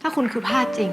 ถ้าคุณคือพาดจริง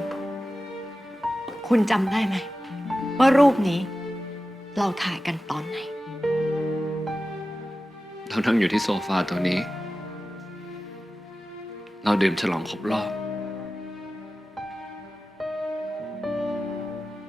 คุณจำได้ไหม ว่ารูปนี้ เราถ่ายกันตอนไหน เรานั่งอยู่ที่โซฟาตัวนี้ เราดื่มฉลองครบรอบ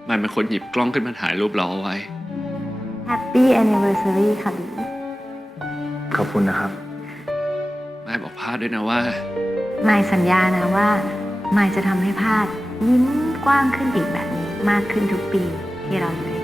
มันเป็นคนหยิบกล้องขึ้นมาถ่ายรูปเราเอาไว้ Happy Anniversary ค่ะบีขอบคุณนะครับแม่บอกพาดด้วยนะว่ามายสัญญานะว่า มายจะทำให้พาดยิ้มกว้างขึ้นอีกแบบนี้มากขึ้นทุกปีที่เราอยู่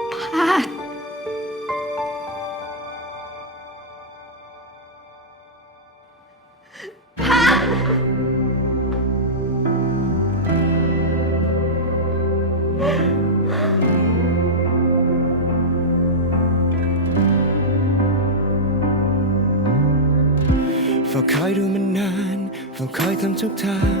เฝ้าคอยดูมันนานเฝ้าคอยทำทุกทาง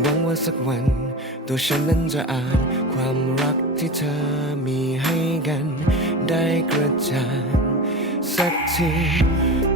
หวังว่าสักวัน ตัวฉันนั้นจะอ่าน ความรักที่เธอมีให้กัน ได้กระจ่างสักที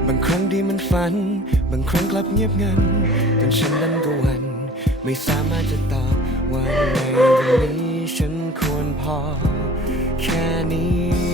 บางครั้งดีมันฝัน บางครั้งกลับเงียบงันจนฉันนั้นก็วัน ไม่สามารถจะตอบว่าในวันนี้ฉันควรพอ แค่นี้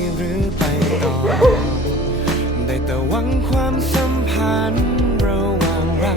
แต่หวังความสัมพันธ์ระหว่างเรา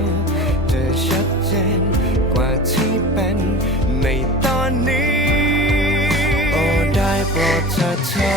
จะชัดเจนกว่าที่เป็นในตอนนี้ โอ้ได้โปรดเธอเธอ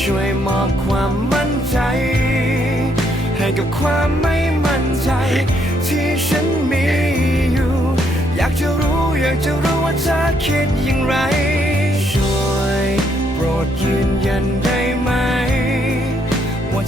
ช่วยมอบความมั่นใจ ให้กับความไม่มั่นใจที่ฉัน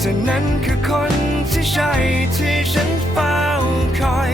เธอนั้นคือคนที่ใช่ที่ฉันเฝ้าคอย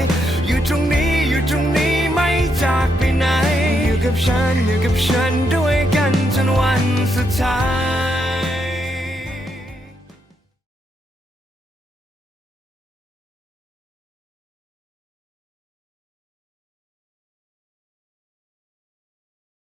อยู่ตรงนี้อยู่ตรงนี้ไม่จากไปไหน อยู่กับฉันอยู่กับฉันด้วยกันจนวันสุดท้าย